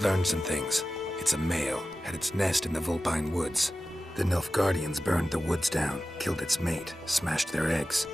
Learned some things. It's a male, had its nest in the Vulpine Woods. The Nilfgaardians burned the woods down, killed its mate, smashed their eggs.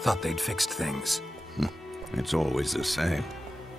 Thought they'd fixed things. Hmm. It's always the same.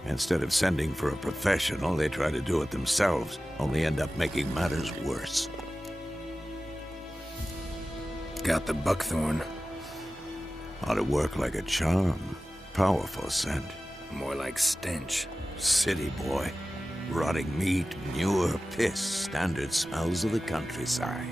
Instead of sending for a professional, they try to do it themselves, only end up making matters worse. Got the buckthorn. Ought to work like a charm. Powerful scent. More like stench. City boy. Rotting meat, manure, piss, standard smells of the countryside.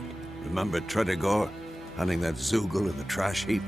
Remember Tretogor? Hunting that Zeugl in the trash heap?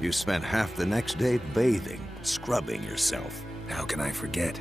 You spent half the next day bathing, scrubbing yourself. How can I forget?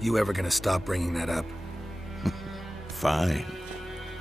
You ever gonna stop bringing that up? Fine.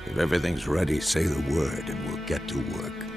If everything's ready, say the word and we'll get to work.